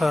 কি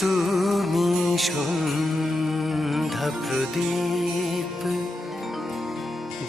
তুমি সন্ধ্যা প্রদীপ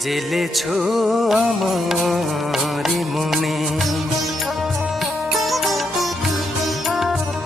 জেলেছ আমার মনে।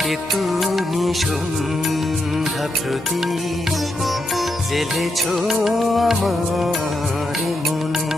কি তুমি সন্ধ্যা প্রদীপ জেলেছ আমার মনে।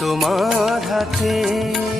তোমার হাতের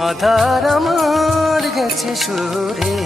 আধার আমার গেছে সুরে,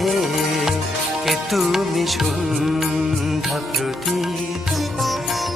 কে তুমি সন্ধ্যা প্রদীপ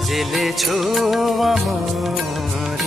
জেলেছ আমার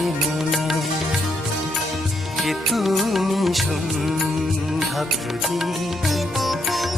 কে তুমি সন্ধ্যা প্রদীপ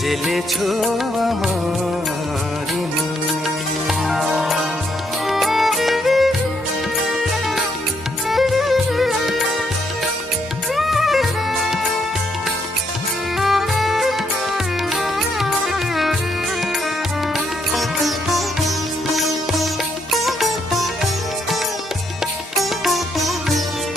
জেলেছ আমার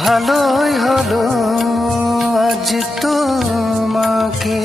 ভালোই হলো আজ তোমাকে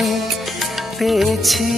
পেয়েছি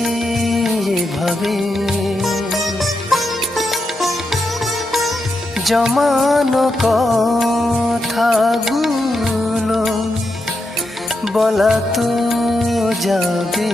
এভাবে। জমানো কথাগুলো বলা তো যাবে,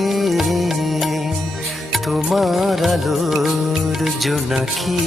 তোমার আলোর জোনাকি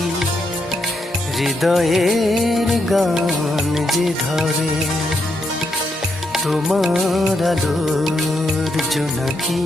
হৃদয়ের গান। যে ধরে তোমার আলোর জোনাকি,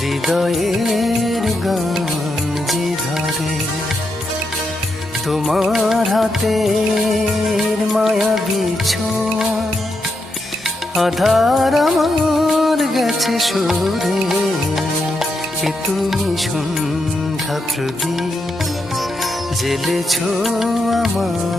হৃদয়ের গান যে ধরে তোমার হাতের মায়া বিছোয়া আধার আমার গেছে সুরে যে তুমি সন্ধ্যা প্রদীপ, জেলেছ আমার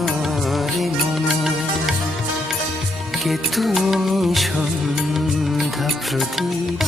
কে তুমি সন্ধ্যা প্রদীপ?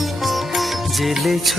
জেলেছ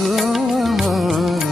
আমার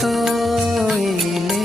তো এলে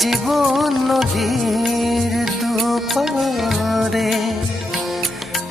জীবন নদীর দুপারে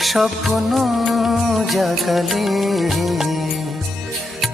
স্বপ্ন জাগালে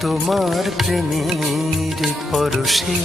তোমার প্রেমের পরশে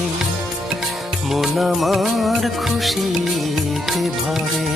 মন আমার খুশিতে ভরে।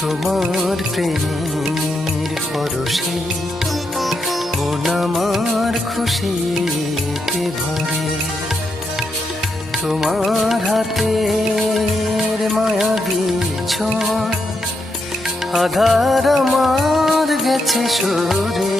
তোমার প্রেমের পরশে মন আমার খুশিতে ভরে। তোমার হাতের মায়া বিছোয়া আধার আমার গেছে সরে।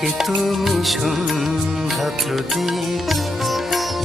কে তুমি সন্ধ্যা প্রদীপ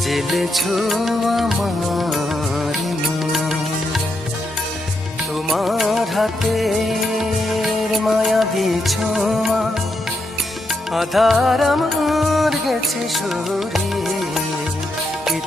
জেলেছ আমার। তোমার হাতের মায়া বিছোয়া আধার আমার গেছে সরে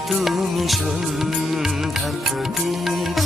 তুমি সন্ধ্যা প্রদীপ।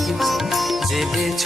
জেলেছ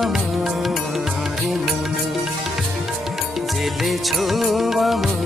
আমার আমার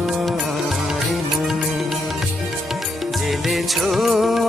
জেলেছ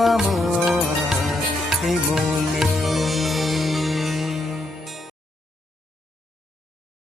আমার